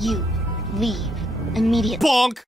You leave immediately. Bonk!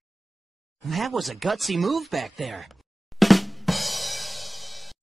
That was a gutsy move back there.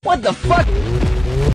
What the fuck?